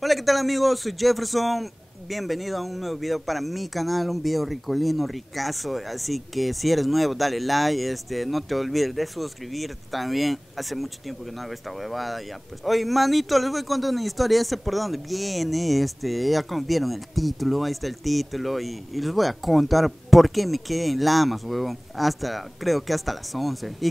Hola, ¿qué tal amigos? Soy Jefferson. Bienvenido a un nuevo video para mi canal, un video ricolino, ricazo. Así que si eres nuevo, dale like, este, no te olvides de suscribirte también. Hace mucho tiempo que no hago esta huevada, ya pues. Hoy, manito, les voy a contar una historia, sé por dónde viene, este, ya como vieron el título, ahí está el título y, les voy a contar por qué me quedé en Lamas, huevón. Hasta, creo que hasta las 11. Y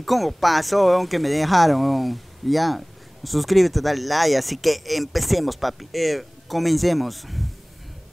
cómo pasó, huevón, que me dejaron. Ya, suscríbete, dale like, así que empecemos, papi. Eh, comencemos.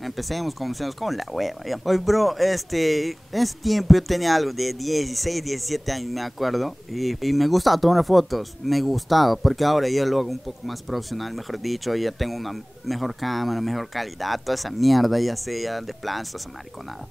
Empecemos, comencemos con la hueva. Hoy, bro, este, en ese tiempo yo tenía algo de 16, 17 años, me acuerdo. Y, me gustaba tomar fotos, me gustaba, porque ahora yo lo hago un poco más profesional, mejor dicho. Ya tengo una mejor cámara, mejor calidad, toda esa mierda, ya sea de plans, toda esa mariconada.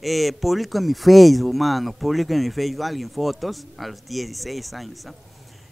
Eh, publico en mi Facebook, mano, publico en mi Facebook alguien fotos a los 16 años, ¿no?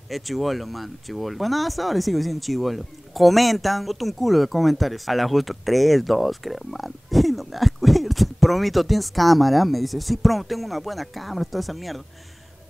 Es chivolo, mano, chivolo. Bueno, hasta ahora sigo siendo chivolo. Comentan, boto un culo de comentarios. A la justo 3, 2, creo, mano. no me acuerdo. Promito, ¿tienes cámara? Me dice, sí, promo, tengo una buena cámara, toda esa mierda.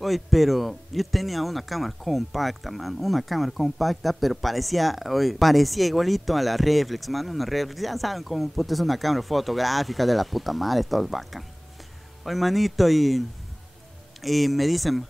Oye, pero yo tenía una cámara compacta, mano. Una cámara compacta, pero parecía, oye, parecía igualito a la Reflex, mano. Una Reflex, ya saben cómo puta es una cámara fotográfica de la puta madre, todo es bacán. Oye, manito, y, y me dicen,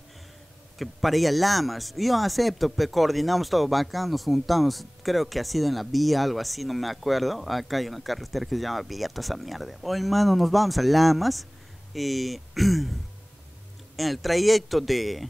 que para ir a Lamas. Yo acepto, pero coordinamos todo bacán, nos juntamos, creo que ha sido en la vía, algo así, no me acuerdo. Acá hay una carretera que se llama Vía, toda esa mierda. Hoy, mano, nos vamos a Lamas y en el trayecto de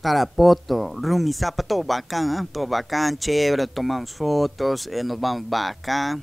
Tarapoto, Rumizapa, todo bacán, ¿eh? todo bacán, chévere, tomamos fotos, eh, nos vamos bacán.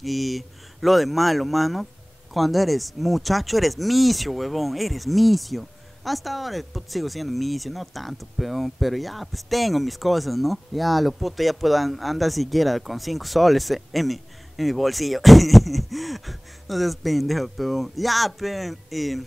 Y lo de malo, mano, cuando eres muchacho, eres misio, huevón, eres misio hasta ahora sigo siendo misio, no tanto, pero, pero ya pues tengo mis cosas, ¿no? Ya lo puto ya puedo andar siquiera con 5 soles eh, en mi, en mi bolsillo. no seas pendejo, pero ya, pero, y,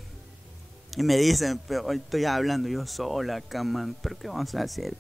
me dicen, pero hoy estoy hablando yo sola acá, man, pero ¿qué vamos a hacer?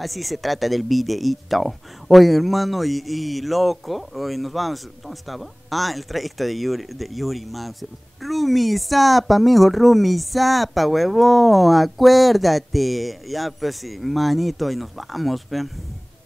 Así se trata del videito. Oye, hermano, y, y loco, hoy nos vamos, ¿dónde estaba? Ah, el trayecto de Yuri, de Yuri Max. Rumi Zapa, mijo, Rumi Zapa, huevón, acuérdate. Ya, pues sí, manito, y nos vamos, pe.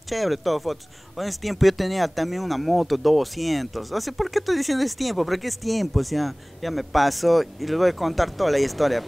Chévere, todo fotos. en ese tiempo yo tenía también una moto 200. O sea, ¿por qué estoy diciendo es tiempo? Porque es tiempo, o sea, ya me pasó y les voy a contar toda la historia.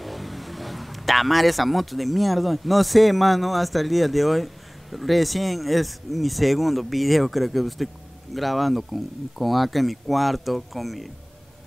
Tamar esa moto de mierda. No sé, mano, hasta el día de hoy. Recién es mi segundo video, creo que estoy grabando con, con acá en mi cuarto, con mi.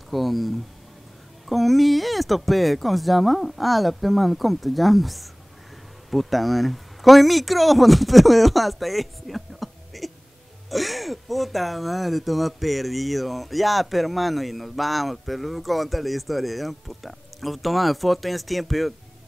con con mi esto, pe, ¿cómo se llama? Ah, la pe, mano, ¿cómo te llamas? Puta madre. Con mi micrófono, pero hasta eso. Puta madre, me has perdido. Ya, pero hermano, y nos vamos, pero contar la historia, ya, puta. Tomaba fotos en ese tiempo,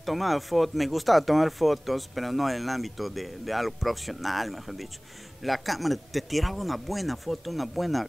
tomaba fotos, me gustaba tomar fotos, pero no en el ámbito de, de algo profesional, mejor dicho. La cámara te tiraba una buena foto, una buena,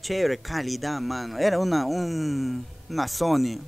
chévere calidad, mano. Era una, un, una Sony,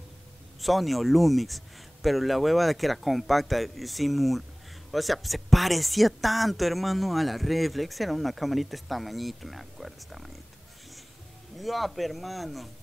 Sony o Lumix, pero la huevada que era compacta, simul, o sea, se parecía tanto, hermano, a la Reflex, era una camarita esta tamañito, me acuerdo, esta tamañito. Ya, hermano.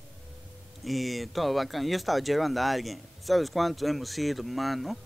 Y todo bacán. Yo estaba llevando a alguien. ¿Sabes cuántos hemos ido, mano?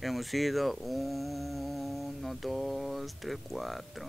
Hemos ido uno, dos, tres, cuatro,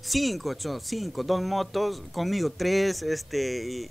cinco, ocho, cinco, dos motos, conmigo tres, este, y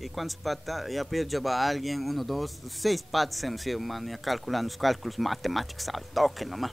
¿Y cuántas patas? Ya puedes llevar a alguien, uno, dos, seis patas hemos ido, mano, ya calculando los cálculos matemáticos al toque nomás.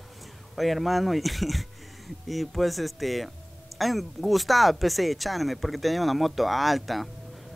Oye, hermano, y, y pues este, a mí me gustaba empecé a echarme porque tenía una moto alta,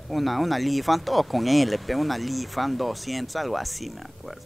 una, una Lifan, todo con LP, una Lifan 200, algo así, me acuerdo.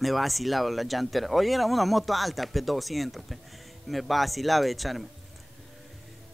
Me vacilaba la llantera. Oye, era una moto alta, P200, me vacilaba echarme.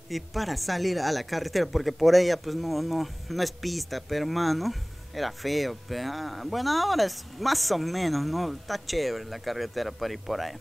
Y para salir a la carretera porque por ella pues no no no es pista pero hermano. Era feo pero, ah, bueno ahora es más o menos no está chévere la carretera para ir por ahí.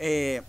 Eh,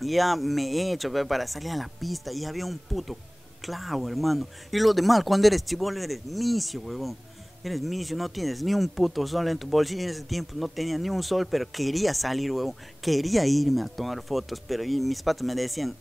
ya me he hecho para salir a la pista y había un puto clavo hermano y lo demás cuando eres chivolo eres misio huevón eres misio no tienes ni un puto sol en tu bolsillo en ese tiempo no tenía ni un sol pero quería salir huevón quería irme a tomar fotos pero mis patos me decían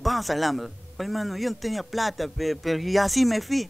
vamos al hambre. Oye, mano, yo no tenía plata, pero, y así me fui.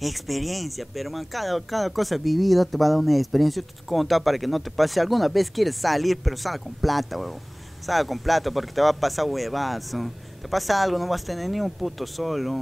Experiencia, pero man, cada, cada cosa vivida te va a dar una experiencia. Yo te contar para que no te pase. Alguna vez quieres salir, pero sal con plata, huevo. Sal con plata porque te va a pasar huevazo. Te pasa algo, no vas a tener ni un puto solo.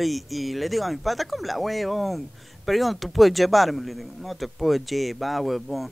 Y, y le digo a mi pata, como la huevón. Pero yo no te puedes llevarme, le digo, no te puedes llevar, huevón.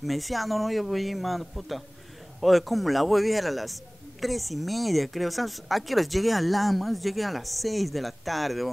Y me decía, ah, no, no, yo voy mano, puta. Oye, como la voy a ver a las tres y media, creo. ¿Sabes? ¿A qué horas llegué a Lamas? Llegué a las seis de la tarde.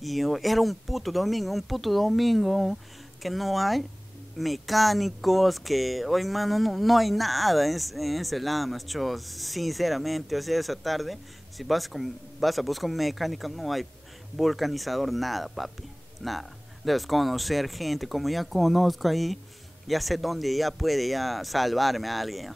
Y era un puto domingo, un puto domingo que no hay mecánicos, que hoy, mano, no, no hay nada en, ese Lamas, chos. Sinceramente, o sea, esa tarde, si vas, con, vas a buscar un mecánico, no hay vulcanizador, nada, papi, nada. Debes conocer gente, como ya conozco ahí, ya sé dónde ya puede ya salvarme a alguien.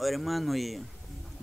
hermano, y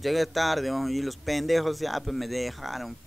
llegué tarde, y los pendejos ya pues me dejaron,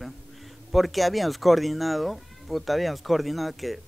porque habíamos coordinado, puta, habíamos coordinado que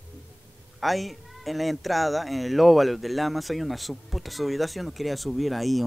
hay en la entrada, en el óvalo de Lamas, hay una su puta subida. Yo no quería subir ahí,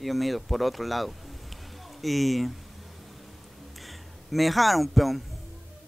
yo me he ido por otro lado. Y me dejaron, peón.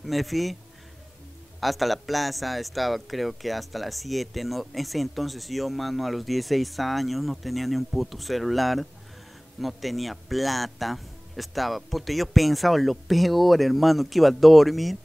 Me fui hasta la plaza, estaba creo que hasta las 7. No, ese entonces yo, mano, a los 16 años no tenía ni un puto celular, no tenía plata estaba, puta, yo pensaba lo peor, hermano, que iba a dormir.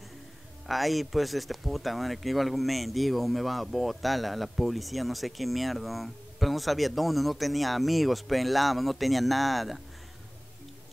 Ahí, pues, este puta, madre, que igual algún mendigo me va a botar la, la policía, no sé qué mierda. Pero no sabía dónde, no tenía amigos, pero en Lama, no tenía nada.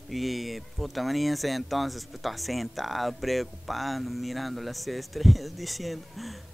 Y puta, man, entonces pues, estaba sentado, preocupado, mirando las estrellas, diciendo,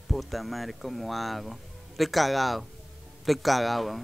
puta madre, ¿cómo hago? Estoy cagado, estoy cagado,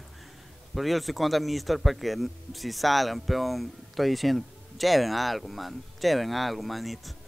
Pero yo les estoy contando mi historia para que si salgan, pero estoy diciendo, lleven algo, man. Lleven algo, manito.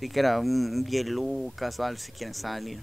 Si quiera un 10 lucas o algo si quieren salir.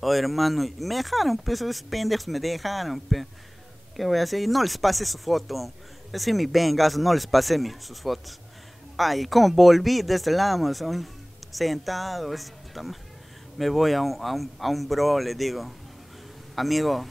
Oh, hermano, me dejaron, pues esos pendejos me dejaron, pues. ¿Qué voy a hacer? No les pasé su foto. Es mi vengas, no les pasé mi, sus fotos. Ay, como volví desde el Amazon, sentado, me voy a un, a, un, a un bro, le digo, amigo,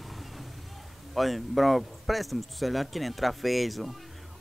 oye, bro, préstame tu celular, quiere entrar a Facebook.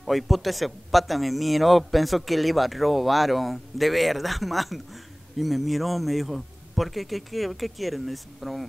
Oye, puto, ese pata me miró, pensó que le iba a robar, de verdad, mano. Y me miró, me dijo, ¿por qué? ¿Qué, qué, qué pero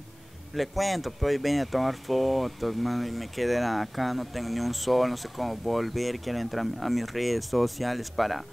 le cuento, pero hoy venía a tomar fotos, mano, y me quedé acá, no tengo ni un sol, no sé cómo volver, quiero entrar a mis redes sociales para,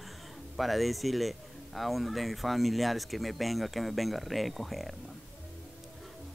para decirle a uno de mis familiares que me venga, que me venga a recoger, mano.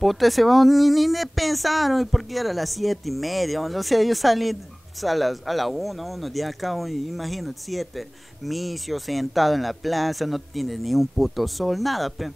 Puta, ese ni, ni, ni pensaron, porque era las siete y media, o sea, yo salí a, a la 1, uno de acá, imagínate, siete misios sentado en la plaza, no tiene ni un puto sol, nada, pe.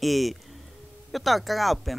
Y yo estaba cagado, pe.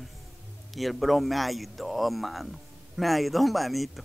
Y el bro me ayudó, mano. Me ayudó, manito.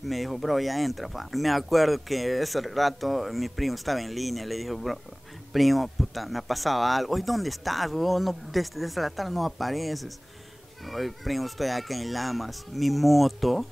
Me dijo, bro, ya entra, pa. Me acuerdo que ese rato mi primo estaba en línea. Le dijo, bro, primo, puta, me ha pasado algo. Oye, ¿dónde estás, bro? No, desde, desde la tarde no apareces. Oye, primo, estoy acá en Lamas. Mi moto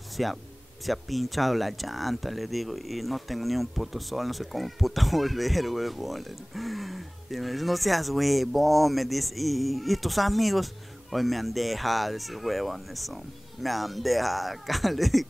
se ha se ha pinchado la llanta, le digo, y no tengo ni un puto sol, no sé cómo puta volver, huevón. Y me dice, no seas huevón, me dice, y, tus amigos, hoy me han dejado esos huevones son. Me han dejado acá, le digo,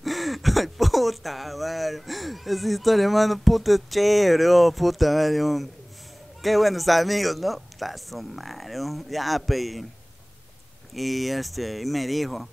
ay puta madre, esa historia, hermano, puta chévere, oh, puta madre, qué buenos amigos, ¿no? Está su madre, ya, pe, y este, y me dijo,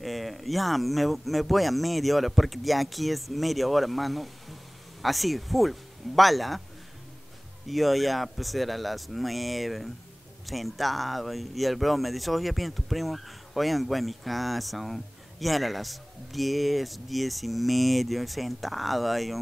eh, ya me, me, voy a media hora, porque ya aquí es media hora, mano. Así, full, bala. Yo ya, pues era las nueve, sentado. Y, el bro me dice, oye, viene tu primo, oye, me voy a mi casa. Ya era las diez, diez y medio, sentado ahí.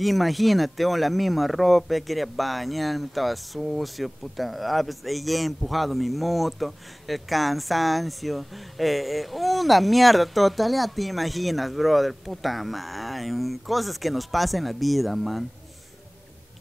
Imagínate, con la misma ropa, quería bañarme, estaba sucio, puta, ah, pues, empujado mi moto, el cansancio, eh, eh, una mierda total, ya te imaginas, brother, puta madre, cosas que nos pasan en la vida, man.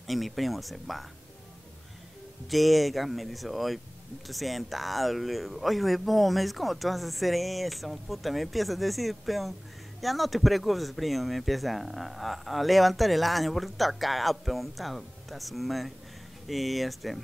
Y mi primo se va. Llega, me dice, oye, estoy sentado, oye, huevón, me dice, ¿cómo tú vas a hacer eso? Puta, me empieza a decir, peón ya no te preocupes, primo, me empieza a, levantar el año porque está cagado, pero está, su madre. Y este.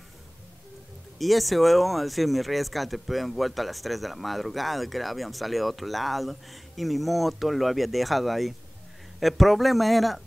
Y ese huevo, decir, mi rescate fue envuelto a las 3 de la madrugada, que habíamos salido a otro lado, y mi moto lo había dejado ahí. El problema era,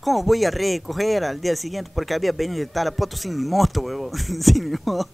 ¿cómo voy a recoger al día siguiente? Porque había venido de Tarapoto sin mi moto, huevo, sin mi moto.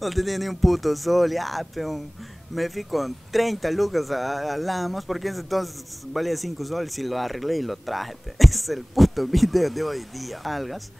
No tenía ni un puto sol, ya, pero me fui con 30 lucas a, Lamos porque entonces valía 5 soles y lo arreglé y lo traje. Es el puto video de hoy día. Algas,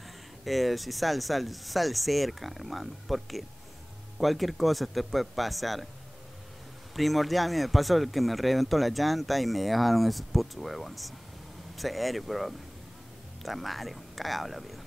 eh, si sal, sal, sal cerca, hermano, porque cualquier cosa te puede pasar. Primordial, me pasó el que me reventó la llanta y me dejaron esos putos huevones. Serio, bro. Está Mario, cagado la vida.